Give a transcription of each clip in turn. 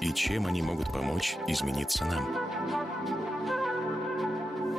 и чем они могут помочь измениться нам.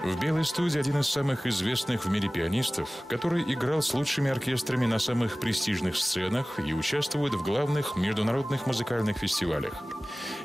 В «Белой студии» один из самых известных в мире пианистов, который играл с лучшими оркестрами на самых престижных сценах и участвует в главных международных музыкальных фестивалях.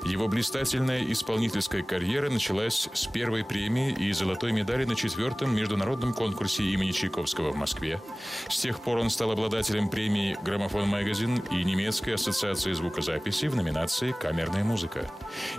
Его блистательная исполнительская карьера началась с первой премии и золотой медали на четвертом международном конкурсе имени Чайковского в Москве. С тех пор он стал обладателем премии «Граммофон Магазин» и немецкой ассоциации звукозаписи в номинации «Камерная музыка».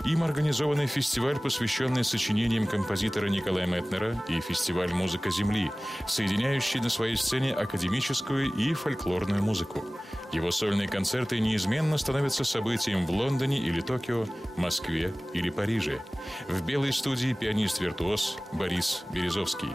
Им организованный фестиваль, посвященный сочинениям композитора Николая Метнера и фестиваль «Музыка Земли», соединяющий на своей сцене академическую и фольклорную музыку. Его сольные концерты неизменно становятся событием в Лондоне или Токио, Москве или Париже. В белой студии пианист-виртуоз Борис Березовский.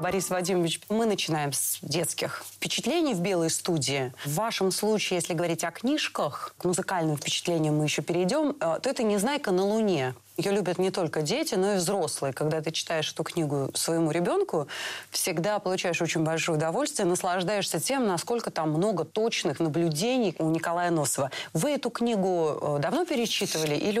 Борис Вадимович, мы начинаем с детских впечатлений в белой студии. В вашем случае, если говорить о книжках, к музыкальным впечатлениям мы еще перейдем, э, то это «Незнайка на Луне». Ее любят не только дети, но и взрослые. Когда ты читаешь эту книгу своему ребенку, всегда получаешь очень большое удовольствие, наслаждаешься тем, насколько там много точных наблюдений у Николая Носова. Вы эту книгу э, давно перечитывали или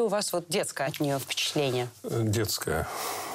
у вас вот детское от нее впечатление? Детское.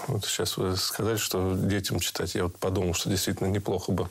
Вот сейчас вы сказали, что детям читать. Я вот подумал, что действительно неплохо бы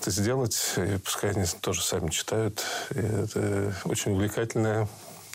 это сделать. И пускай они тоже сами читают. И это очень увлекательная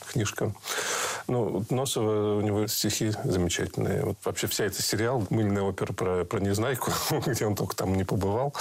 книжка. Ну, Носова, у него стихи замечательные. Вот вообще вся эта сериал, мыльная опера про, про Незнайку, где он только там не побывал.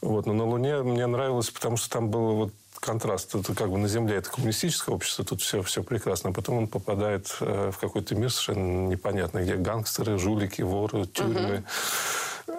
Вот. Но на Луне мне нравилось, потому что там было вот контраст. Это как бы на Земле это коммунистическое общество, тут все, все прекрасно. А потом он попадает э, в какой-то мир совершенно непонятный, где гангстеры, жулики, воры, тюрьмы. Угу.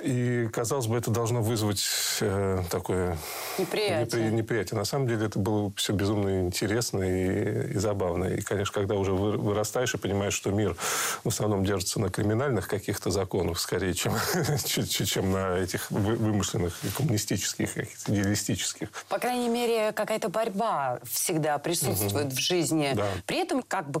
И, казалось бы, это должно вызвать э, такое неприятие. неприятие. На самом деле это было все безумно интересно и, и забавно. И, конечно, когда уже вырастаешь и понимаешь, что мир в основном держится на криминальных каких-то законах, скорее, чем, чем на этих вымышленных коммунистических, каких-то идеалистических. По крайней мере, какая-то борьба всегда присутствует угу. в жизни. Да. При этом как бы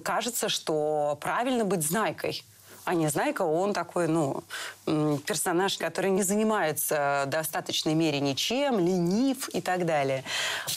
кажется, что правильно быть знайкой. А Незнайка, он такой, ну, персонаж, который не занимается в достаточной мере ничем, ленив и так далее.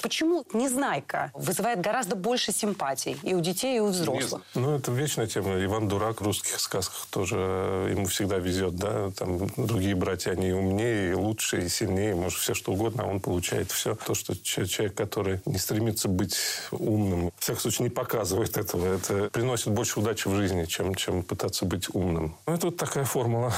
Почему Незнайка вызывает гораздо больше симпатий и у детей, и у взрослых? Ну, это вечная тема. Иван Дурак в русских сказках тоже э, ему всегда везет, да. Там другие братья, они умнее, и лучше, и сильнее, может, все что угодно, а он получает все. То, что человек, который не стремится быть умным, в всяком случае, не показывает этого, это приносит больше удачи в жизни, чем, чем пытаться быть умным. Ну, это вот такая формула.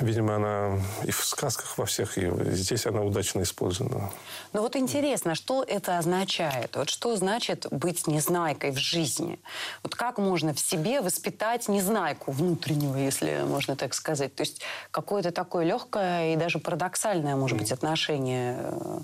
Видимо, она и в сказках во всех, и здесь она удачно использована. Ну вот интересно, что это означает? Вот что значит быть незнайкой в жизни? Вот как можно в себе воспитать незнайку внутреннего, если можно так сказать? То есть какое-то такое легкое и даже парадоксальное, может быть, отношение э,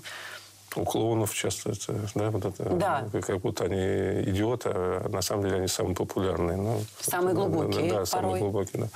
у клоунов часто это, да, вот это, да. как будто они идиоты, а на самом деле они самые популярные. Ну, самые глубокие, Да, да самые глубокие, да.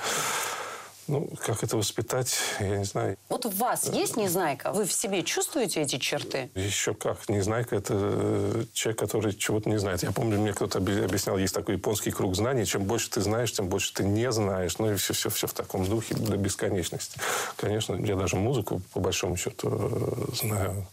Ну, как это воспитать, я не знаю. Вот у вас есть незнайка? Вы в себе чувствуете эти черты? Еще как. Незнайка – это э, человек, который чего-то не знает. Я помню, мне кто-то объяснял, есть такой японский круг знаний. Чем больше ты знаешь, тем больше ты не знаешь. Ну, и все-все-все в таком духе до бесконечности. Конечно, я даже музыку, по большому счету, э, знаю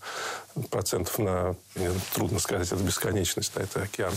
процентов на... Мне трудно сказать, это бесконечность, да, это океан.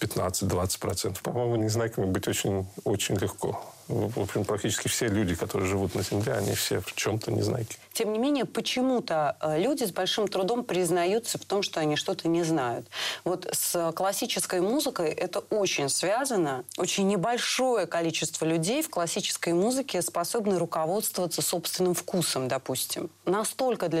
15-20 процентов. По-моему, незнайками быть очень, очень легко в общем, практически все люди, которые живут на Земле, они все в чем-то незнайки. Тем не менее, почему-то э, люди с большим трудом признаются в том, что они что-то не знают. Вот с классической музыкой это очень связано. Очень небольшое количество людей в классической музыке способны руководствоваться собственным вкусом, допустим. Настолько для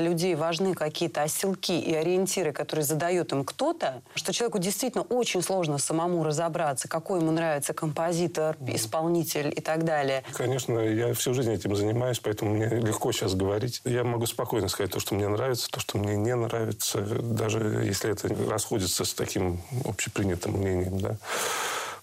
людей важны какие-то оселки и ориентиры, которые задает им кто-то, что человеку действительно очень сложно самому разобраться, какой ему нравится композитор, исполнитель и так так далее. Конечно, я всю жизнь этим занимаюсь, поэтому мне легко сейчас говорить. Я могу спокойно сказать то, что мне нравится, то, что мне не нравится, даже если это расходится с таким общепринятым мнением. Да.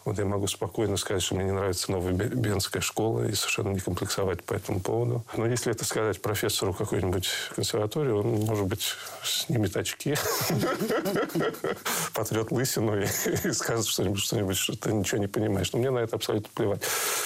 Вот я могу спокойно сказать, что мне не нравится новая Бенская школа и совершенно не комплексовать по этому поводу. Но если это сказать профессору какой-нибудь консерватории, он, может быть, снимет очки, потрет лысину и скажет что-нибудь, что-нибудь, что ты ничего не понимаешь. Но мне на это абсолютно плевать.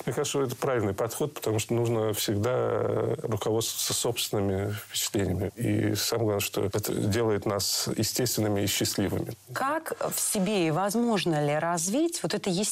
Мне кажется, что это правильный подход, потому что нужно всегда руководствоваться собственными впечатлениями. И самое главное, что это делает нас естественными и счастливыми. Как в себе и возможно ли развить вот это естественное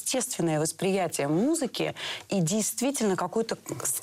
восприятие музыки и действительно какой-то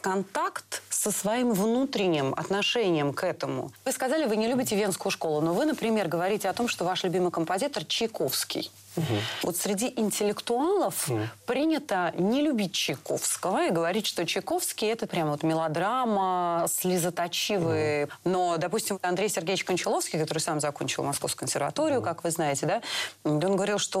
контакт со своим внутренним отношением к этому? Вы сказали, вы не любите венскую школу, но вы, например, говорите о том, что ваш любимый композитор Чайковский. Угу. Вот среди интеллектуалов угу. принято не любить Чайковского и говорить, что Чайковский это прям вот мелодрама, слезоточивый. Угу. Но, допустим, Андрей Сергеевич Кончаловский, который сам закончил Московскую консерваторию, угу. как вы знаете, да, он говорил, что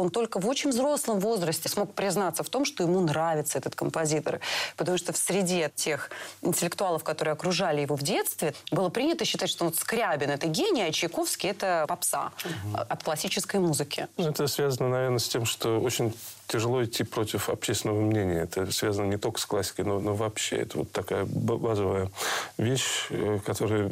он только в очень взрослом возрасте смог признаться в том, что ему нравится этот композитор. Потому что в среде тех интеллектуалов, которые окружали его в детстве, было принято считать, что вот Скрябин это гений, а Чайковский это попса угу. от классической музыки. Ну, это связано наверное, с тем, что очень тяжело идти против общественного мнения. Это связано не только с классикой, но, но вообще. Это вот такая базовая вещь, э, которая...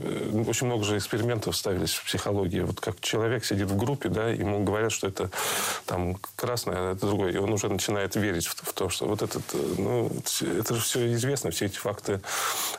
Э, очень много же экспериментов ставились в психологии. Вот как человек сидит в группе, да, ему говорят, что это там красное, а это другое. И он уже начинает верить в, в то, что вот этот... Э, ну, это же все известно, все эти факты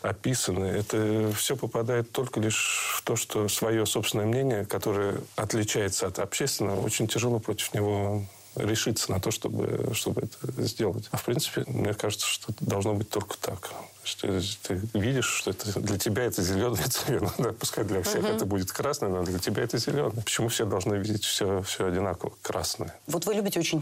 описаны. Это все попадает только лишь в то, что свое собственное мнение, которое отличается от общественного, очень тяжело против него решиться на то, чтобы, чтобы это сделать. А в принципе, мне кажется, что должно быть только так. Что ты видишь, что это для тебя это зеленый цвет. Да, пускай для всех угу. это будет красный, но для тебя это зеленый. Почему все должны видеть все, все одинаково красное? Вот вы любите очень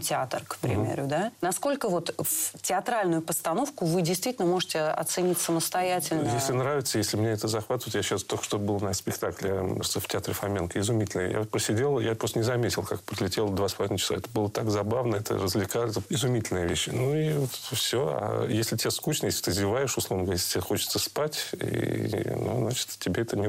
театр, к примеру, угу. да? Насколько вот в театральную постановку вы действительно можете оценить самостоятельно? Если нравится, если мне это захватывает. Я сейчас только что был на спектакле в театре Фоменко. Изумительно. Я посидел, я просто не заметил, как пролетело два с половиной часа. Это было так забавно, это развлекало. Это изумительные вещи. Ну и вот все. А если тебе скучно, если ты зеваешь, условно условно если тебе хочется спать, и, ну, значит, тебе это не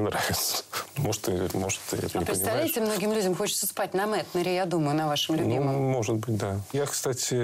нравится. Может, ты, может, ты это а не представляете, понимаешь. многим людям хочется спать на Мэтнере, я думаю, на вашем любимом. Ну, может быть, да. Я, кстати,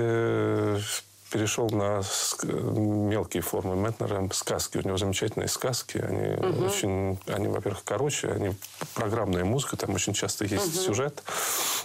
перешел на мелкие формы Метнера, сказки. У него замечательные сказки. Они угу. очень, они, во-первых, короче, они программная музыка, там очень часто есть угу. сюжет.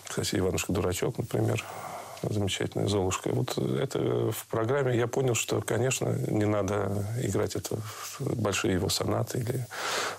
Кстати, Иванушка-дурачок, например замечательная Золушка. Вот это в программе я понял, что, конечно, не надо играть это в большие его сонаты или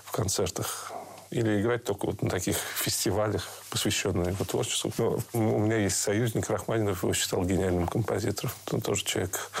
в концертах. Или играть только вот на таких фестивалях, посвященных его творчеству. Но у меня есть союзник Рахманинов, его считал гениальным композитором. Он тоже человек,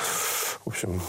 в общем,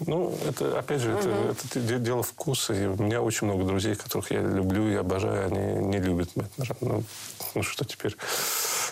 ну, это, опять же, это, угу. это дело вкуса. И у меня очень много друзей, которых я люблю и обожаю, они не любят Метнера. Ну, ну что теперь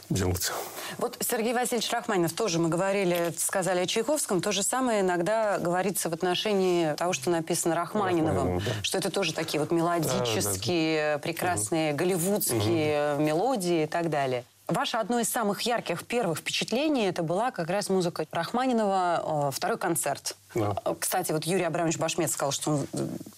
делать? Вот Сергей Васильевич Рахманинов тоже мы говорили, сказали о Чайковском. То же самое иногда говорится в отношении того, что написано Рахманиновым. Рахманинов, да. Что это тоже такие вот мелодические, да, да. прекрасные угу. голливудские угу. мелодии и так далее. Ваше одно из самых ярких первых впечатлений это была как раз музыка Рахманинова, второй концерт. Да. Кстати, вот Юрий Абрамович Башмет сказал, что он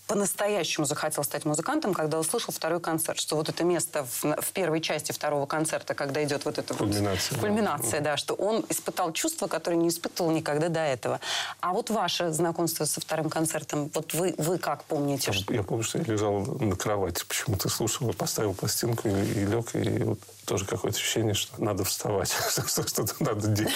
по-настоящему захотел стать музыкантом, когда услышал второй концерт. Что вот это место в, в первой части второго концерта, когда идет вот эта кульминация, вот, кульминация да. да, что он испытал чувство, которое не испытывал никогда до этого. А вот ваше знакомство со вторым концертом, вот вы, вы как помните? Я, что... я помню, что я лежал на кровати, почему-то слушал, поставил пластинку и, и лег, и вот тоже какое-то ощущение, что надо вставать, что-то надо делать.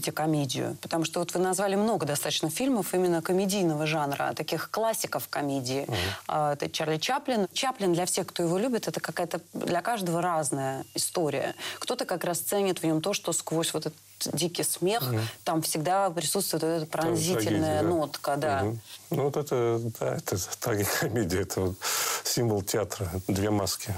любите комедию, потому что вот вы назвали много достаточно фильмов именно комедийного жанра, таких классиков комедии. Mm-hmm. Это Чарли Чаплин. Чаплин для всех, кто его любит, это какая-то для каждого разная история. Кто-то как раз ценит в нем то, что сквозь вот этот дикий смех, угу. там всегда присутствует эта пронзительная трагедия, нотка, да. Угу. Ну вот это, да, это трагикомедия, это вот символ театра, две маски,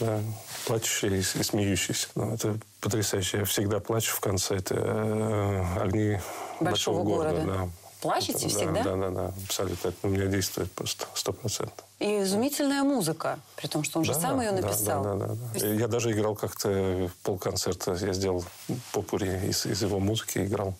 да, плачущие и, и смеющиеся. Ну, это потрясающе. Я всегда плачу в конце. Это э, огни большого, большого города. города да. Плачете всегда? Да, да, да, абсолютно. Это у меня действует просто сто процентов. И изумительная музыка, при том, что он да, же сам ее написал. Да, да, да, да. Я даже играл как-то полконцерта. Я сделал попури из, из его музыки, играл.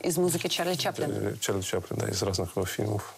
Из музыки Чарли Чаплина? Э, Чарли Чаплин, да, из разных его фильмов.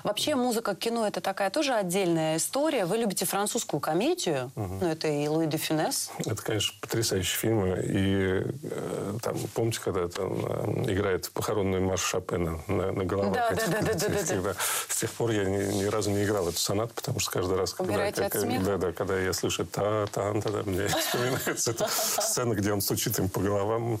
Вообще музыка кино это такая тоже отдельная история. Вы любите французскую комедию, угу. ну это и Луи де Финес. Это, конечно, потрясающие фильмы. И э, там, помните, когда там э, играет похоронный марш Шопена на, на головах да, этих, да, да, да, да, да. С тех пор я ни, ни разу не играл эту сонату, потому что каждый раз, когда, как, да, да, когда я слышу та та та та мне вспоминается эта сцена, где он стучит им по головам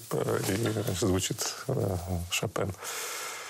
э, и звучит Шопен.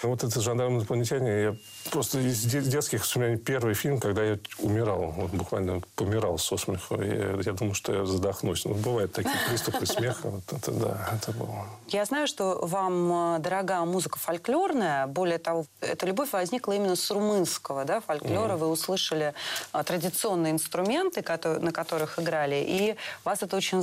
Вот это «Жандарм-инопланетяне», я просто из детских воспоминаний первый фильм, когда я умирал, вот буквально помирал со смеху. Я, я думал, что я задохнусь. Ну, бывают такие приступы смеха. Вот это, да, это было. Я знаю, что вам э, дорога музыка фольклорная. Более того, эта любовь возникла именно с румынского да, фольклора. Mm. Вы услышали а, традиционные инструменты, на которых играли, и вас это очень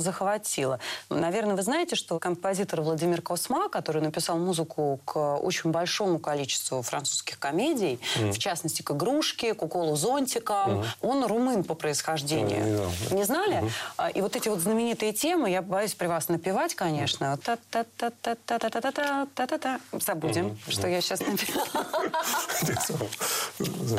захватило. Наверное, вы знаете, что композитор Владимир Косма, который написал музыку к очень большому большому количеству французских комедий, mm. в частности, к «Игрушке», к «Уколу зонтиком». Mm. Он румын по происхождению. Mm, не, не знали? Mm. И вот эти вот знаменитые темы, я боюсь при вас напевать, конечно. Та-та-та-та-та-та-та-та-та-та. Забудем, mm. что я сейчас напевала.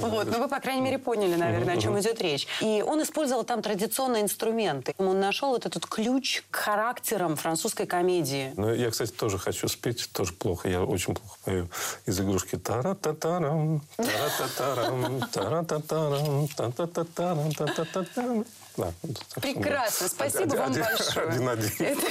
Вот, ну вы, по крайней мере, поняли, наверное, о чем идет речь. И он использовал там традиционные инструменты. Он нашел вот этот ключ к характерам французской комедии. Ну, я, кстати, тоже хочу спеть, тоже плохо. Я очень плохо пою из игрушки тара-та-тарам, тара-та-тарам, тара-та-тарам, та-та-та-тарам, та-та-та-тарам. Да, Прекрасно. Спасибо один, вам один, большое. Один, один. Это...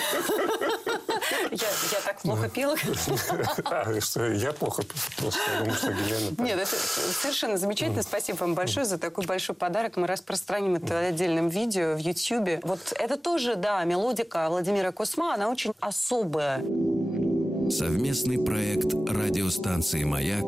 Я, я так плохо пела. А, что, я плохо пела? Потому что гениально. Нет, это совершенно замечательно. Спасибо вам большое за такой большой подарок. Мы распространим это отдельным видео в YouTube. Вот это тоже, да, мелодика Владимира Косма, она очень особая. Совместный проект радиостанции «Маяк»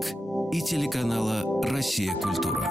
и телеканала «Россия. Культура».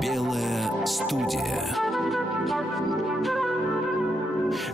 Белая студия.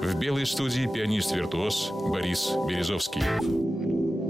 В белой студии пианист-виртуоз Борис Березовский.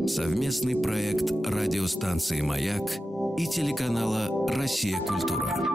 Совместный проект радиостанции «Маяк» и телеканала «Россия. Культура».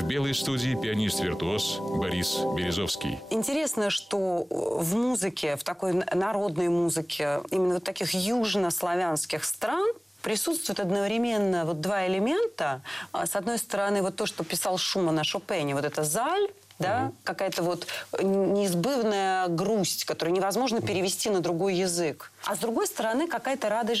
Белой студии пианист-виртуоз Борис Березовский. Интересно, что в музыке, в такой народной музыке, именно вот таких южнославянских стран, присутствует одновременно вот два элемента. А, с одной стороны, вот то, что писал Шуман о Шопене, вот это заль, да, угу. какая-то вот неизбывная грусть, которую невозможно перевести на другой язык. А с другой стороны, какая-то радость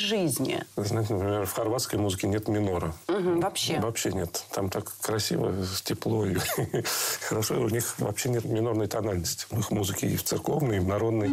жизни. Знаете, например, в хорватской музыке нет минора. Угу, вообще? Вообще нет. Там так красиво, тепло и хорошо. У них вообще нет минорной тональности. В их музыке и в церковной, и в народной.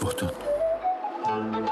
Вот он.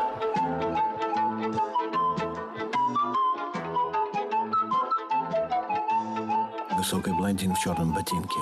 Высокий блондин в черном ботинке.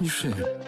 Мишель.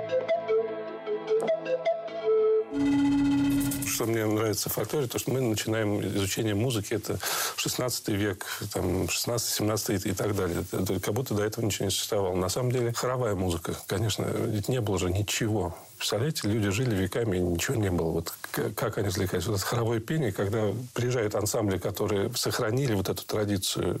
Нравится в то, что мы начинаем изучение музыки, это 16 век, там, 16-17 и так далее. Это, как будто до этого ничего не существовало. На самом деле, хоровая музыка, конечно, ведь не было же ничего Представляете, люди жили веками, и ничего не было. Вот как они развлекались? Вот это хоровое пение, когда приезжают ансамбли, которые сохранили вот эту традицию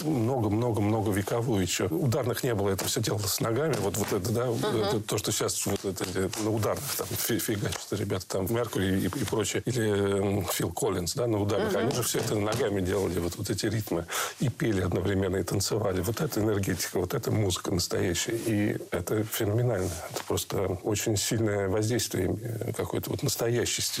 много-много-много вековую еще. Ударных не было, это все делалось ногами. Вот, вот это, да, uh-huh. это, то, что сейчас вот это, на ударных там фигачат ребята, там Меркури и, и прочее. Или Фил Коллинз, да, на ударных. Uh-huh. Они же все это ногами делали, вот, вот эти ритмы. И пели одновременно, и танцевали. Вот это энергетика, вот это музыка настоящая. И это феноменально. Это просто очень сильное воздействие какой-то вот настоящести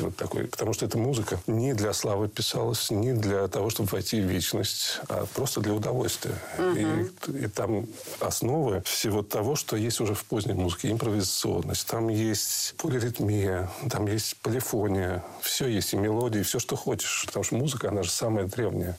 вот такой. Потому что эта музыка не для славы писалась, не для того, чтобы войти в вечность, а просто для удовольствия. Угу. И, и там основы всего того, что есть уже в поздней музыке. Импровизационность, там есть полиритмия, там есть полифония. Все есть, и мелодии, все, что хочешь. Потому что музыка, она же самая древняя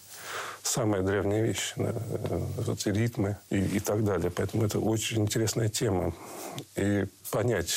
самая древняя вещь, эти ритмы и, и так далее. Поэтому это очень интересная тема. И понять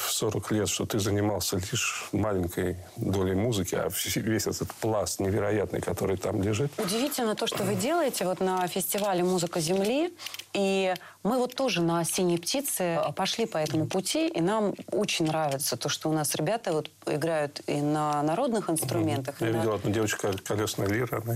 в 40 лет, что ты занимался лишь маленькой долей музыки, а весь этот пласт невероятный, который там лежит. Удивительно то, что вы делаете вот на фестивале «Музыка Земли». И мы вот тоже на «Синей птице» пошли по этому пути, и нам очень нравится то, что у нас ребята вот играют и на народных инструментах. Я видел одну девочку. Она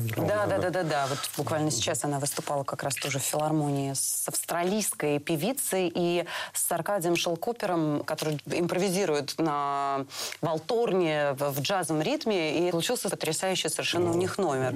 играла, да, да, да, да, да. Вот буквально сейчас она выступала как раз тоже в филармонии с австралийской певицей и с Аркадием Шелкопером, который импровизирует на валторне в джазовом ритме. И получился потрясающий совершенно у них номер.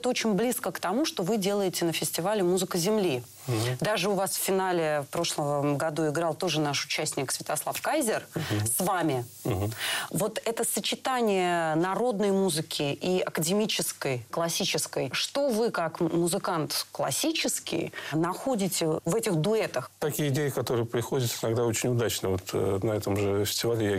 Это очень близко к тому, что вы делаете на фестивале «Музыка Земли». Угу. Даже у вас в финале в прошлом году играл тоже наш участник Святослав Кайзер угу. с вами. Угу. Вот это сочетание народной музыки и академической, классической. Что вы, как музыкант классический, находите в этих дуэтах? Такие идеи, которые приходят иногда очень удачно. Вот э, на этом же фестивале я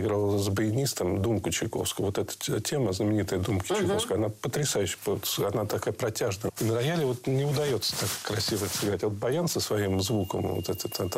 играл с баянистом Думку Чайковского. Вот эта тема, знаменитая Думка угу. Чайковского, она потрясающая. Она такая протяжная. И на рояле вот не удается так красиво сыграть. Вот баян со своим звуком, вот этот, вот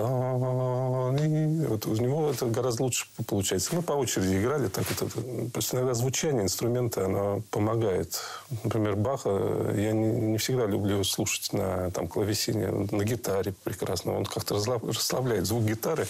у него это гораздо лучше получается. Мы по очереди играли так. Это, просто иногда звучание инструмента, оно помогает. Например, Баха я не, не всегда люблю слушать на там, клавесине, на гитаре прекрасно. Он как-то расслабляет звук гитары.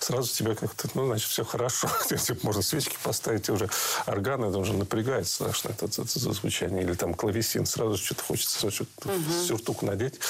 Сразу тебя как-то, ну, значит, все хорошо. Можно свечки поставить, уже органы, это уже напрягает страшно это, это, это звучание. Или там клавесин. Сразу что-то хочется что-то угу. сюртук надеть.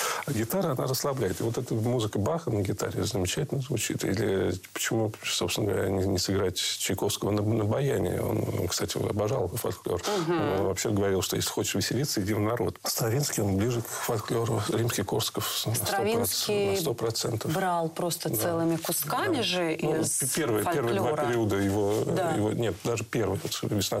А гитара, она расслабляет. И вот эта музыка Баха на гитаре замечательно звучит. Или почему, собственно говоря, не, не сыграть Чайковского на, на баяне? Он, кстати, обожал фольклор. Угу. Он вообще говорил, что если хочешь веселиться, иди в народ. Стравинский, он ближе к фольклору. Римский Корсков Стравинский на 100%. брал просто да. целыми кусками да. же ну, из первые, первые два периода его, да. его... Нет, даже первый. «Весна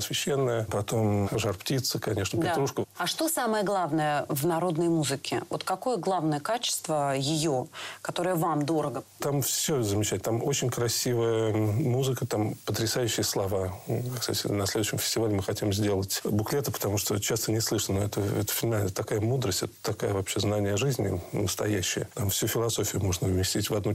священная», потом «Жар птица», конечно, да. «Петрушка». А что самое главное в народной музыке? Вот какое главное качество ее, которое вам дорого? Там все замечательно. Там очень красивая музыка, там потрясающие слова. Кстати, на следующем фестивале мы хотим сделать буклеты, потому что часто не слышно, но это, это финально такая мудрость, это такая вообще знание жизни настоящее. Там всю философию можно вместить в одну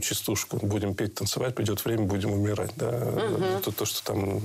частушку. Будем петь, танцевать, придет время, будем умирать. Да? Угу. То, то, что там,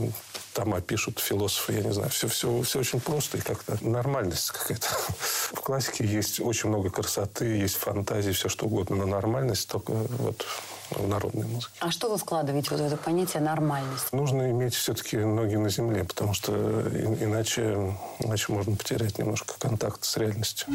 там опишут философы, я не знаю. Все, все, все очень просто и как-то нормальность какая-то. В классике есть очень много красоты, есть фантазии, все что угодно. Но нормальность только вот в народной музыке. А что вы вкладываете вот в это понятие нормальность? Нужно иметь все-таки ноги на земле, потому что иначе, иначе можно потерять немножко контакт с реальностью.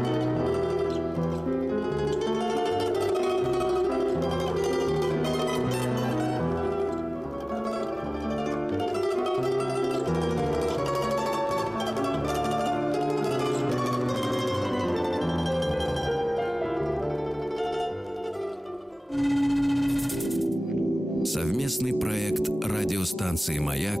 Совместный проект радиостанции «Маяк»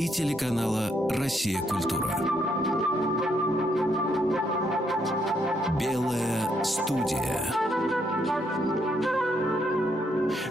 и телеканала «Россия. Культура». Белая студия.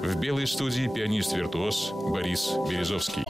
В белой студии пианист-виртуоз Борис Березовский.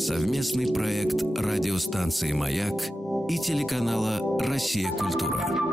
Совместный проект радиостанции «Маяк» и телеканала «Россия. Культура».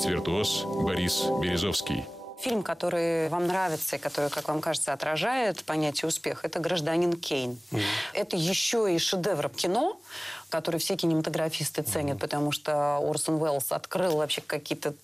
Студии пианист-виртуоз Борис Березовский. Фильм, который вам нравится и который, как вам кажется, отражает понятие успеха, это «Гражданин Кейн». Это еще и шедевр кино, который все кинематографисты ценят, потому что Орсон Уэллс открыл вообще какие-то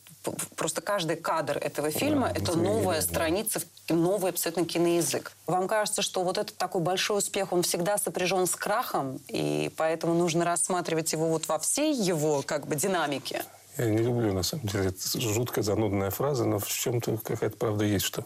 Просто каждый кадр этого фильма Да, это новая невероятно. страница, новый абсолютно киноязык. Вам кажется, что вот этот такой большой успех, он всегда сопряжен с крахом, и поэтому нужно рассматривать его вот во всей его как бы динамике? Я не люблю, на самом деле, это жуткая, занудная фраза, но в чем-то какая-то правда есть, что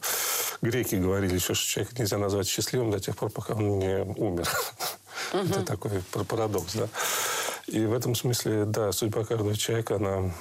греки говорили еще, что человека нельзя назвать счастливым до тех пор, пока он не умер. Это такой пар- парадокс, да. И в этом смысле, да, судьба каждого человека, она...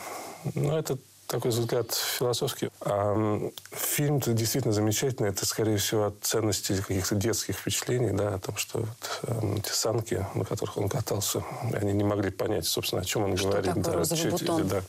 Ну, это такой взгляд философский. А фильм-то действительно замечательный. Это, скорее всего, от ценности каких-то детских впечатлений, да, о том, что вот, эм, эти санки, на которых он катался, они не могли понять, собственно, о чем он Что говорит. такое розовый Человек- бутон? да.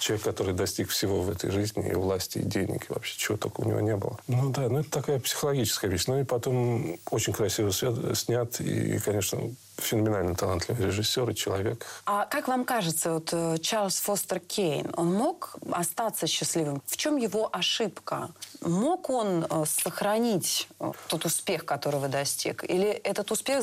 Человек, который достиг всего в этой жизни, и власти, и денег, и вообще чего только у него не было. Ну да, ну это такая психологическая вещь. Ну и потом очень красиво снят, и, конечно, феноменально талантливый режиссер и человек. А как вам кажется, вот э, Чарльз Фостер Кейн, он мог остаться счастливым? В чем его ошибка? Мог он э, сохранить э, тот успех, которого достиг? Или этот успех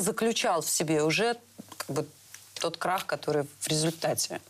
заключал в себе уже как бы тот крах, который в результате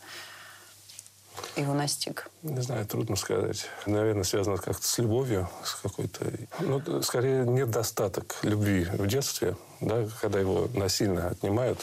его настиг? Не знаю, трудно сказать. Наверное, связано как-то с любовью, с какой-то... Ну, скорее, недостаток любви в детстве, да, когда его насильно отнимают.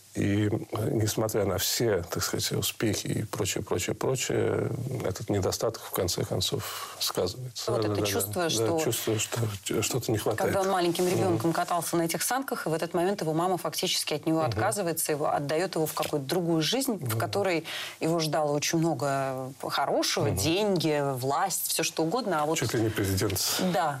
И э, несмотря на все, так сказать, успехи и прочее, прочее, прочее, этот недостаток в конце концов сказывается. Вот это Да-да-да. чувство, Да, что- чувство, что что-то не хватает. Когда он маленьким ребенком катался на этих санках, и в этот момент его мама фактически от него отказывается, его отдает его в какую-то другую жизнь, в которой его ждало очень много хорошего, деньги, власть, все что угодно. А вот Чуть ли не президент Да.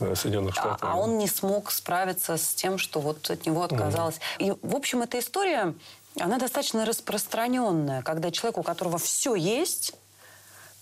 э, Соединенных А, Штатов. а он не смог справиться с тем, что вот от него отказалось. И, в общем, эта история, она достаточно распространенная, когда человек, у которого все есть,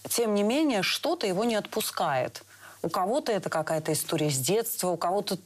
тем не менее, что-то его не отпускает. У кого-то это какая-то история с детства, у кого-то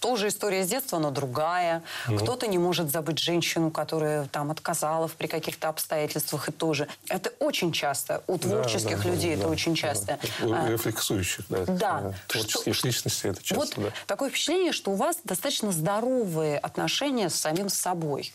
тоже история с детства, но другая. Кто-то не может забыть женщину, которая там отказала при каких-то обстоятельствах и тоже. Это очень часто. У Да, творческих да, людей да, это да, очень да. часто. У А, рефлексующих, да. Да. э, Творческих Что- личностей это часто, вот да. такое впечатление, что у вас достаточно здоровые отношения с самим собой.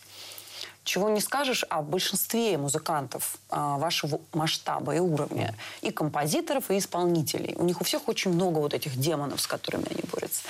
Чего не скажешь о большинстве музыкантов а, вашего масштаба и уровня. И композиторов, и исполнителей. У них у всех очень много вот этих демонов, с которыми они борются.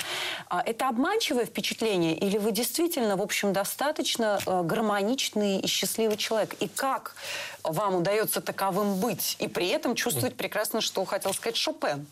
А, это обманчивое впечатление? Или вы действительно, в общем, достаточно э, гармоничный и счастливый человек? И как вам удается таковым быть? И при этом чувствовать прекрасно, что хотел сказать Шопен,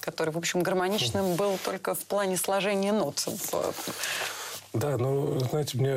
который, в общем, гармоничным был только в плане сложения нот. Да, ну, знаете, мне,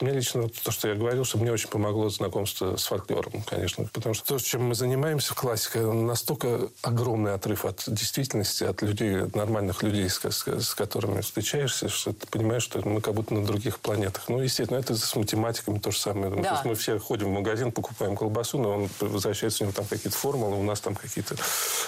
мне лично вот то, что я говорил, что мне очень помогло знакомство с фольклором, конечно. Потому что то, чем мы занимаемся в классике, настолько огромный отрыв от действительности, от людей, от нормальных людей, с, с- с которыми встречаешься, что ты понимаешь, что мы как будто на других планетах. Ну, естественно, это с математиками то же самое. Ну, Да. То есть мы все ходим в магазин, покупаем колбасу, но он возвращается, у него там какие-то формулы, у нас там какие-то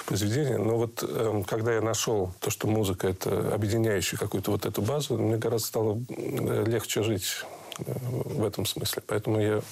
произведения. Но вот эм, когда я нашел то, что музыка это объединяющая какую-то вот эту базу, мне гораздо стало э, легче жить э, в этом смысле. Поэтому я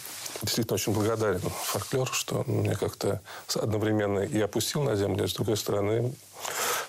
действительно очень благодарен фольклору, что он мне как-то одновременно и опустил на землю, и с другой стороны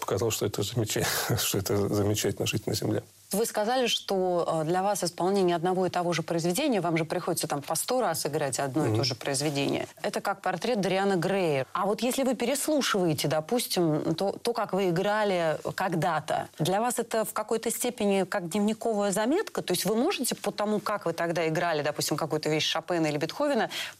показал, что это замечательно, что это замечательно жить на земле. Вы сказали, что э, для вас исполнение одного и того же произведения, вам же приходится там по сто раз играть одно и то же произведение. Это как портрет Дариана Грея. А вот если вы переслушиваете, допустим, то, то, как вы играли когда-то, для вас это в какой-то степени как дневниковая заметка? То есть вы можете по тому, как вы тогда играли, допустим, какую-то вещь Шопена или Бетховена,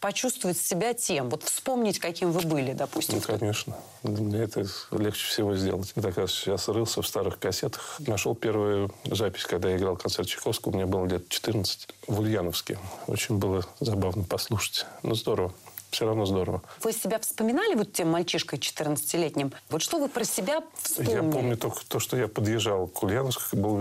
почувствовать себя тем? Вот вспомнить, каким вы были, допустим. Ну, конечно. Мне это легче всего сделать. когда как раз сейчас рылся в старых кассетах, нашел первую запись, когда я играл концерт Чайковского, меня было лет 14, в Ульяновске. Очень было забавно послушать. Ну, здорово все равно здорово. Вы себя вспоминали вот тем мальчишкой 14-летним? Вот что вы про себя вспомнили? Я помню только то, что я подъезжал к Ульяновску, был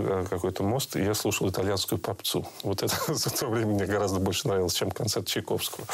э, какой-то мост, и я слушал итальянскую попцу. Вот это за то время мне гораздо больше нравилось, чем концерт Чайковского.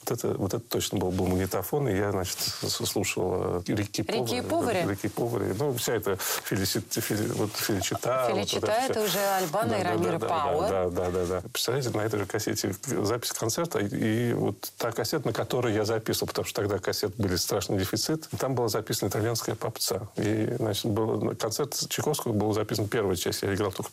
Вот это, вот это точно был, был магнитофон, и я, значит, слушал Рики Повари. Рики Повари? Рики Повари. Ну, вся эта феличит, фели, вот, Феличита. Феличита вот это, это уже Альбана да, и Рамира да, Пауэр. Да, да, да, да. Представляете, на этой же кассете запись концерта, и, и вот та кассета, на которой который я записывал, потому что тогда кассет были страшный дефицит. И там была записана итальянская попца. И, значит, был, концерт Чайковского был записан первая часть. Я играл только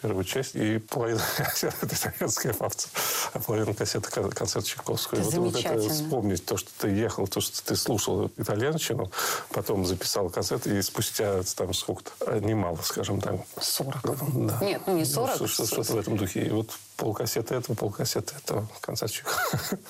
первую часть. И половина кассет – это итальянская попца. А половина кассеты – концерт Чайковского. Это вот, вот это вспомнить то, что ты ехал, то, что ты слушал итальянщину, потом записал концерт, и спустя там сколько-то, немало, скажем так. 40. Да. Нет, ну не 40. Ну, что-то в этом духе. И вот полкассеты этого, полкассеты этого, концерт Чайковского.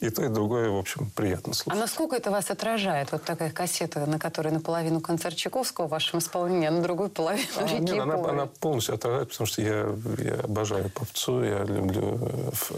И то, и другое, в общем, приятно слушать. А насколько это вас отражает? Вот такая кассета, на которой наполовину концерт Чайковского в вашем исполнении, а на другой половину а, Рики нет, она, она полностью отражает, потому что я, я обожаю попцу, я люблю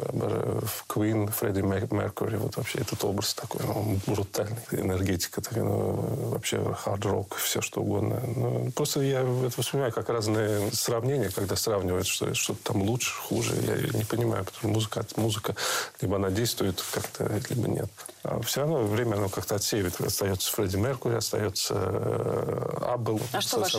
обожаю в Queen, Фредди Меркури, вот вообще этот образ такой, ну, брутальный, энергетика, такая, ну, вообще хард-рок, все что угодно. Ну, просто я это воспринимаю как разные сравнения, когда сравнивают, что что-то там лучше, хуже. Я не понимаю, потому что музыка, музыка либо она действует как как-то, либо нет. А все равно время оно как-то отсеивает. Остается Фредди Меркури, остается э, Аббл. А что ваши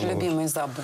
любимые из Аббы?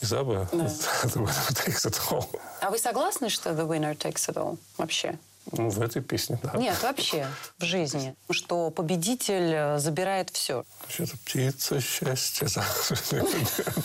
Из Аббы? Да. The winner takes it all. А вы согласны, что The winner takes it all вообще? Ну, в этой песне, да. Нет, вообще, в жизни. Что победитель э, забирает все. Что-то птица счастья.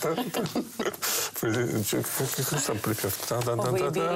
Как там припев?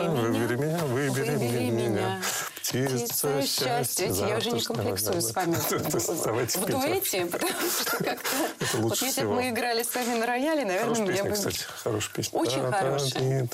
Выбери меня, выбери меня. Птица счастья. Я уже не комплексую с вами в дуэте, потому что как-то... Вот если бы мы играли с вами на рояле, наверное, мне бы... кстати, хорошая песня. Очень хорошая.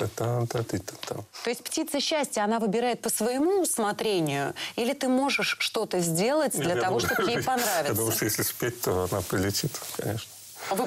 То есть птица счастья, она выбирает по своему усмотрению, или ты можешь что-то сделать для того, чтобы ей понравиться? Я думаю, что если спеть, то она прилетит, конечно. Вы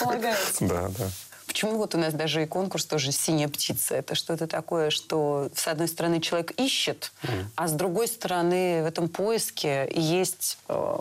полагаете? Да, да. Почему вот у нас даже и конкурс тоже «Синяя птица»? Это что-то такое, что с одной стороны человек ищет, mm. а с другой стороны в этом поиске есть э,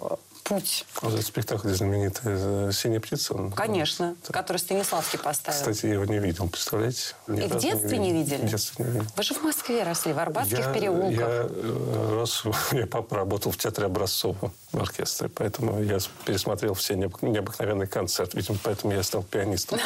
путь. Вот этот спектакль знаменитый «Синяя птица». Он, Конечно, он, который Станиславский поставил. Кстати, я его не видел, представляете? Ни И в детстве не, видели? В детстве не видели. Вы же в Москве росли, в Арбатских я, переулках. Я э, рос, у меня папа работал в театре Образцова в оркестре, поэтому я пересмотрел все необыкновенные концерты. Видимо, поэтому я стал пианистом.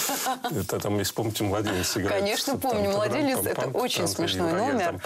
Это там, если помните, «Младенец» играет. Конечно, помню. «Младенец» — это очень смешной номер.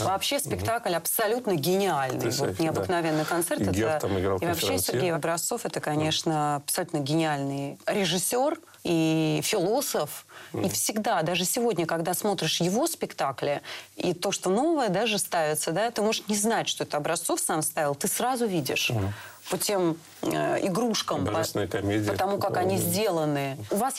Вообще спектакль абсолютно гениальный. Вот необыкновенный концерт. И вообще Сергей Образцов это, конечно, абсолютно гениальный режиссер и философ. Mm. И всегда, даже сегодня, когда смотришь его спектакли, и то, что новое даже ставится, да, ты можешь не знать, что это Образцов сам ставил, ты сразу видишь. Mm по тем э, игрушкам, по, комедия, по тому, как они сделаны. У вас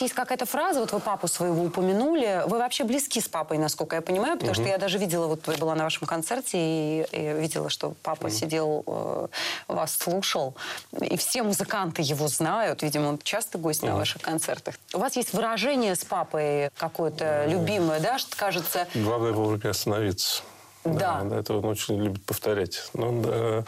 есть какая-то фраза, вот вы папу своего упомянули, вы вообще близки с папой, насколько я понимаю, потому угу. что я даже видела, вот я была на вашем концерте и, и видела, что папа угу. сидел, э, вас слушал, и все музыканты его знают, видимо, он часто гость угу. на ваших концертах. У вас есть выражение с папой какое-то любимое, да, что кажется... Главное вовремя остановиться. Да. да. Это он очень любит повторять. Но он да,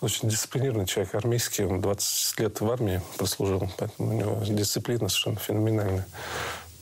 очень дисциплинированный человек, армейский. Он 20 лет в армии прослужил, поэтому у него дисциплина совершенно феноменальная.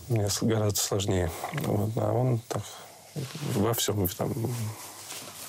Мне гораздо сложнее. Вот. А он так во всем там,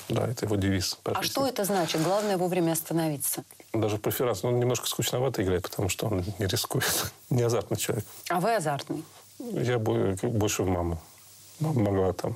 да, это его девиз. А что это значит? Главное вовремя остановиться. Даже преферанс. Ну, он немножко скучновато играет, потому что он не рискует. не азартный человек. А вы азартный? Я больше в маму. Мама могла там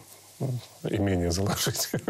имение заложить.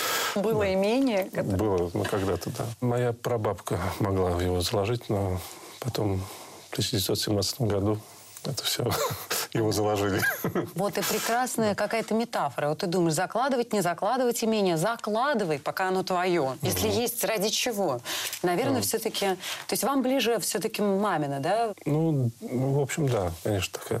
Было имение? Было, ну, когда-то, да. Моя прабабка могла его заложить, но потом в 1917 году это все его заложили. Вот и прекрасная какая-то метафора. Вот ты думаешь, закладывать, не закладывать имение. Закладывай, пока оно твое. Если есть ради чего. Наверное, все-таки... То есть вам ближе все-таки мамина, да? Ну, в общем, да. Конечно, такая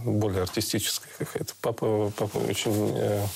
более артистическая какая-то. Папа, папа очень... Э,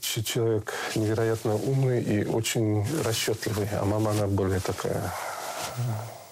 человек невероятно умный и очень расчетливый, а мама, она более такая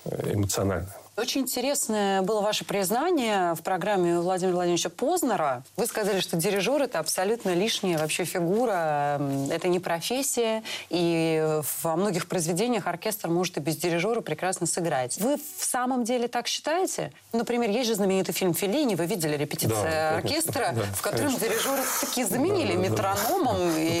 э, эмоциональная. Очень интересное было ваше признание в программе Владимира Владимировича Познера. Вы сказали, что дирижер – это абсолютно лишняя вообще фигура, это не профессия, и во многих произведениях оркестр может и без дирижера прекрасно сыграть. Вы в самом деле так считаете? Например, есть же знаменитый фильм «Феллини», вы видели репетиция Да, оркестра, да, в котором дирижера таки заменили Да, да, да. метрономом. Но и-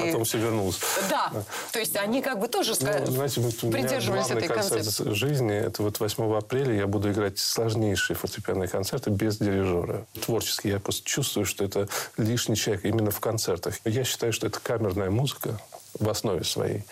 потом все вернулось. Да, то есть они как бы тоже Ну, знаете, придерживались этой концепции. жизни, это вот 8 апреля я буду играть сложнейшие фортепианные концерты без дирижера. Творчески я просто чувствую, что это лишний человек именно в концертах. Я считаю, что это камерная музыка в основе своей.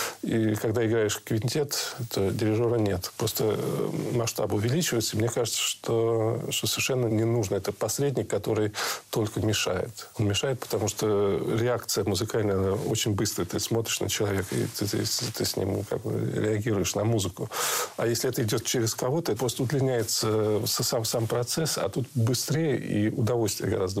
И когда играешь квинтет, то дирижера нет. Просто э, масштаб увеличивается. Мне кажется, что, что совершенно не нужно. Это посредник, который только мешает. Он мешает, потому что реакция музыкальная она очень быстрая. Ты смотришь на человека, и ты, ты- ты с ним как бы реагируешь на музыку. А если это идет через кого-то, это просто удлиняется с- сам, сам процесс, а тут быстрее и удовольствие гораздо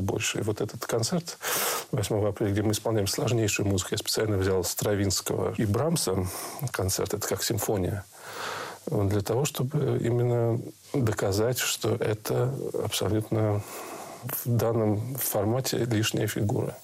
больше. И вот этот концерт 8 апреля, где мы исполняем сложнейшую музыку, я специально взял Стравинского и Брамса концерт, это как симфония, для того, чтобы именно доказать, что это абсолютно в данном формате лишняя фигура.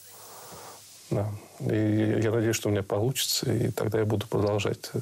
Да. И я надеюсь, что у меня получится, и тогда я буду продолжать э,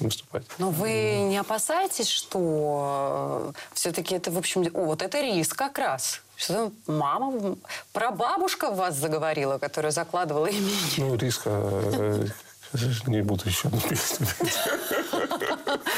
выступать. Но вы не опасаетесь, что все-таки это, в общем, о, вот это риск как раз. Что мама, прабабушка в вас заговорила, которая закладывала имя. Ну, риска э, не буду еще.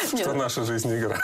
Что наша жизнь игра.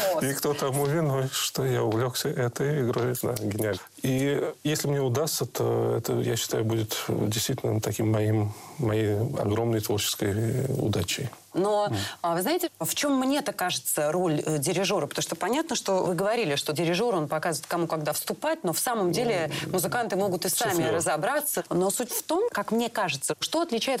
И кто тому виной, что я увлекся этой игрой. Да, гениально. И если мне удастся, то это, я считаю, будет действительно таким моим, моей огромной творческой удачей. Но а, вы знаете, в чем мне-то кажется роль э, дирижера? Потому что понятно, что вы говорили, что дирижер, он показывает, кому когда вступать, но в самом деле музыканты могут и сами суфлер. разобраться. Но суть в том, как мне кажется, что отличает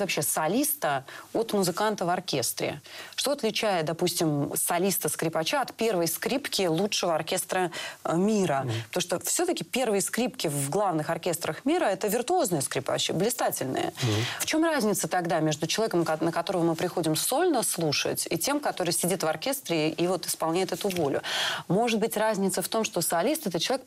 вообще солиста от музыканта в оркестре? Что отличает, допустим, солиста-скрипача от первой скрипки лучшего оркестра э, мира? Потому что все-таки первые скрипки в главных оркестрах мира это виртуозные скрипачи, блистательные. В чем разница тогда между человеком, ко- на которого мы приходим сольно слушать, и тем, который сидит в оркестре и вот исполняет эту волю? Может быть, разница в том, что солист это человек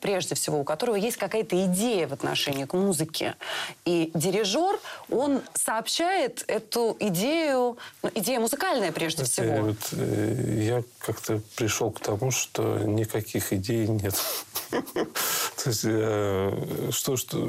прежде всего, у которого есть какая-то идея в отношении к музыке. И дирижер, он сообщает эту идею, ну, идея музыкальная прежде И всего. вот, э, я как-то пришел к тому, что никаких идей нет. То есть, что, что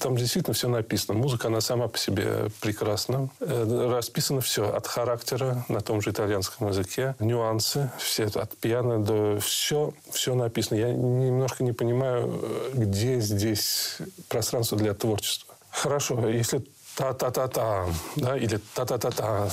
там действительно все написано. Музыка, она сама по себе прекрасна. Э, Расписано все от характера на том же итальянском языке, нюансы, все от пиано до все, все написано. Я немножко не понимаю, э, где здесь пространство для творчества. Хорошо, если та-та-та-та, да, или та-та-та-та.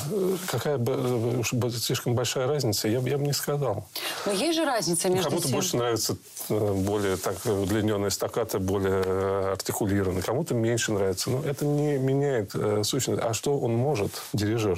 Какая бы э, уж слишком большая разница, я, бы- я бы не сказал. Но есть же разница между Кому-то тем- больше нравится э, более так удлиненная стаката, более э, артикулированная, кому-то меньше нравится. Но это не меняет э, сущность. А что он может, дирижер?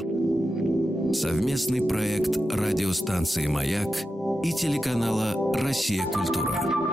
Совместный проект радиостанции «Маяк» и телеканала «Россия. Культура».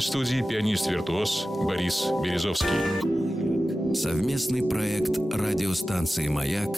Белой студии пианист-виртуоз Борис Березовский. Совместный проект радиостанции «Маяк»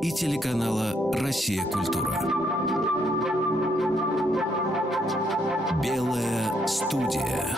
и телеканала «Россия. Культура». Белая студия.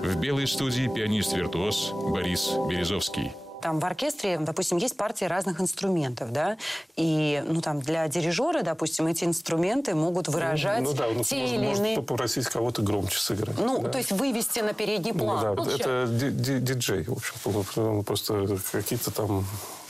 В белой студии пианист-виртуоз Борис Березовский. Там в оркестре, допустим, есть партии разных инструментов, да, и, ну, там, для дирижера, допустим, эти инструменты могут выражать Ну да, он те может, или может иные... попросить кого-то громче сыграть. Ну, да. то есть вывести на передний Ну план. да, Ну, это ди- ди- диджей, в общем. Просто какие-то там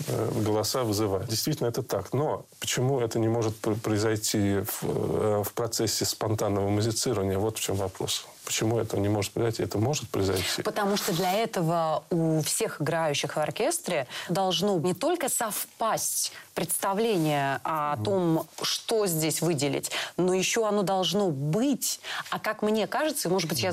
э, голоса вызывает. Действительно, это так. Но почему это не может пр- произойти в, э, в процессе спонтанного музицирования? Вот в чем вопрос. Почему это не может произойти? Это может произойти. Потому что для этого у всех играющих в оркестре должно не только совпасть представление о том, что здесь выделить, но еще оно должно быть. А как мне кажется, и, может быть, я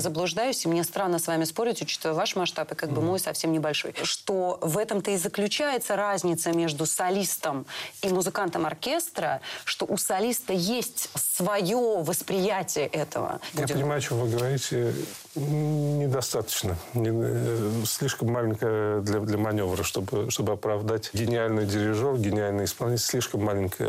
заблуждаюсь, и мне странно с вами спорить, учитывая ваш масштаб и как бы мой совсем небольшой, что в этом-то и заключается разница между солистом и музыкантом оркестра, что у солиста есть свое восприятие этого. Я понимаю, о чем вы говорите. недостаточно. Не, э, слишком маленькая для, для маневра, чтобы, чтобы оправдать гениальный дирижер, гениальный исполнитель. Слишком маленькое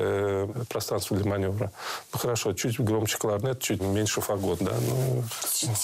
э, пространство для маневра. Ну, хорошо, чуть громче кларнет, чуть меньше фагот, да. Ну,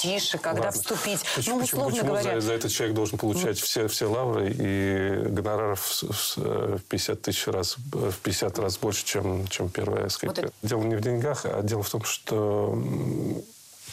Тише, когда ладно. вступить. Почему, ну, условно почему говоря. за, за это человек должен получать все, все лавры и гонораров в, в- в 50 тысяч раз, в 50 раз больше, чем, чем первая скрипка? Вот Дело не в деньгах, а дело в том, что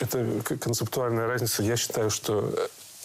это концептуальная разница. Я считаю, что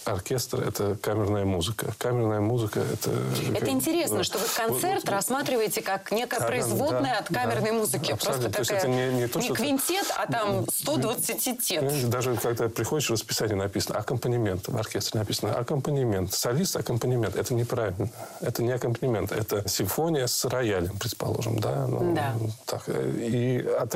оркестр – это камерная музыка. Камерная музыка – это... Это интересно, Ну, что вы концерт вот- рассматриваете как некое Да, да, производное да, от камерной да. музыки. Абсолютно. Просто То такая это не- не то, что- квинтет, а там 120 тет. Даже когда приходишь, в расписании написано аккомпанемент, в оркестре написано аккомпанемент, солист аккомпанемент. Это неправильно. Это не аккомпанемент, это симфония с роялем, предположим. Да? Ну, Да. Так. И от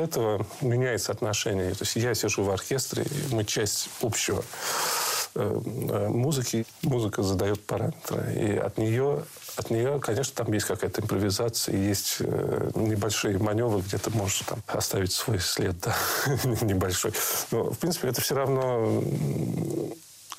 этого меняется отношение. То есть я сижу в оркестре, мы часть общего э, э, музыки. Музыка задает параметры. И от нее, от нее, конечно, там есть какая-то импровизация, есть э, небольшие маневры, где ты можешь там оставить свой след, да, небольшой. Но, в принципе, это все равно...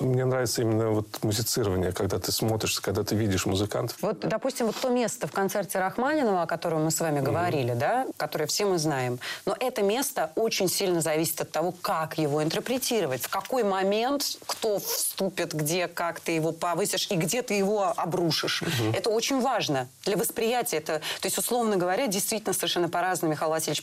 Мне нравится именно вот музицирование, когда ты смотришь, когда ты видишь музыкантов. Вот, допустим, вот то место в концерте Рахманинова, о котором мы с вами говорили, да, которое все мы знаем. Но это место очень сильно зависит от того, как его интерпретировать, в какой момент кто вступит, где, как ты его повысишь и где ты его обрушишь. Это очень важно для восприятия. Это, то есть, условно говоря, действительно совершенно по-разному Михаил Васильевич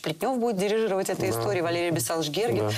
Плетнев будет дирижировать этой историей, Валерий Бесалович Гергин. Да.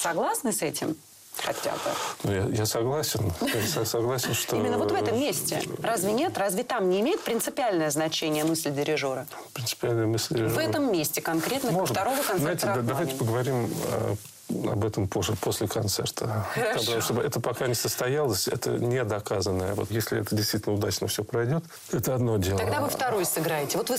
Согласны с этим? Хотя бы. Ну, я, я согласен. Я со- согласен, что... Именно вот в этом месте. Разве нет? Разве там не имеет принципиальное значение мысль дирижера? Принципиальная мысль... В этом месте, конкретно Может. второго концерта Знаете, да- давайте поговорим э, об этом позже, после концерта. Хорошо. Потому что это пока не состоялось, это не доказанное. Вот если это действительно удачно все пройдет, это одно дело. Тогда вы второй сыграете. Вот вы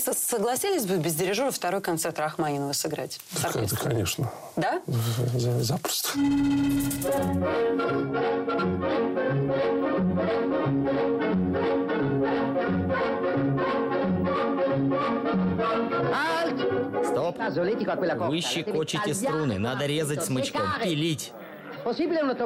со- согласились бы без дирижера второй концерт Рахманинова сыграть? Оркестром? конечно. Да? За- за- Запросто. Стоп. Вы щекочете струны, надо резать смычком, пилить.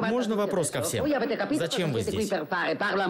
Можно вопрос ко всем? Зачем вы здесь?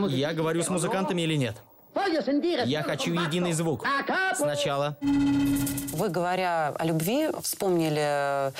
Я говорю с музыкантами или нет? Я хочу единый звук. Сначала. Вы, говоря о любви, вспомнили э,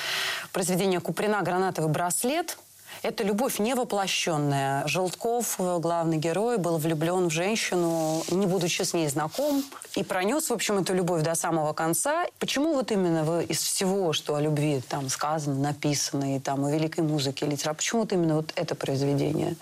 произведение Куприна «Гранатовый браслет». Это любовь невоплощенная. Желтков, э, главный герой, был влюблен в женщину, не будучи с ней знаком, и пронес, в общем, эту любовь до самого конца. Почему вот именно вы из всего, что о любви там сказано, написано, и там о великой музыке, литературе, почему вот именно вот это произведение?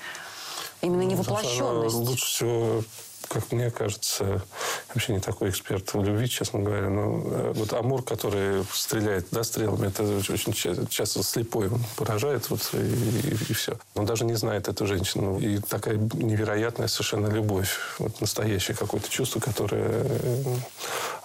Именно Ну, невоплощенность. Лучше всего, как мне кажется, вообще не такой эксперт в любви, честно говоря. Но э, вот Амур, который стреляет да, стрелами, это очень ча- часто слепой. Он поражает вот, и, все. Он даже не знает эту женщину. И такая невероятная совершенно любовь. Вот настоящее какое-то чувство, которое э,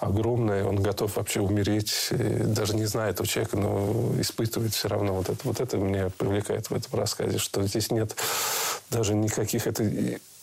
огромное. Он готов вообще умереть. и даже не зная этого человека, но испытывает все равно вот это. Вот это меня привлекает в этом рассказе, что здесь нет даже никаких... Это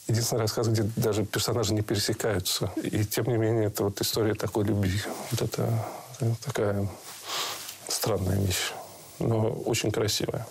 единственный рассказ, где даже персонажи не пересекаются. И тем не менее, это вот история такой любви. Вот это, это такая странная вещь, но очень красивая.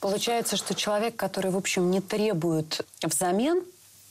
Получается, что человек, который, в общем, не требует взамен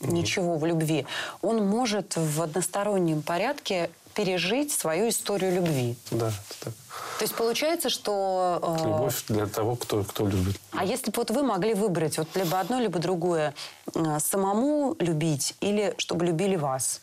ничего в любви, он может в одностороннем порядке пережить свою историю любви. Да, это так. То есть получается, что... э, Любовь для того, кто, кто любит. А если бы вот вы могли выбрать вот либо одно, либо другое, э, самому любить или чтобы любили вас,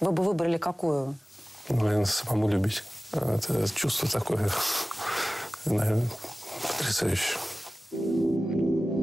вы бы выбрали какую? Ну, Наверное, самому любить. А, Это чувство такое, наверное, потрясающее.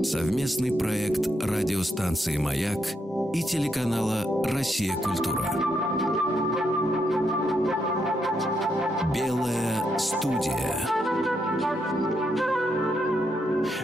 Совместный проект радиостанции «Маяк» и телеканала «Россия. Культура». Белая студия.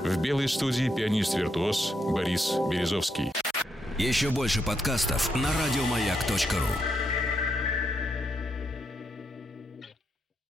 В белой студии пианист-виртуоз Борис Березовский. Еще больше подкастов на радиомаяк.ру.